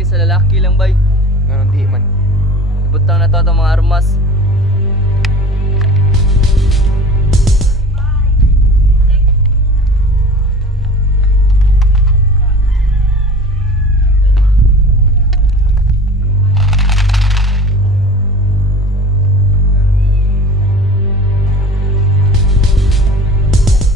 lalaki lang bay. Nga di man. Ibutang na to itong mga armas.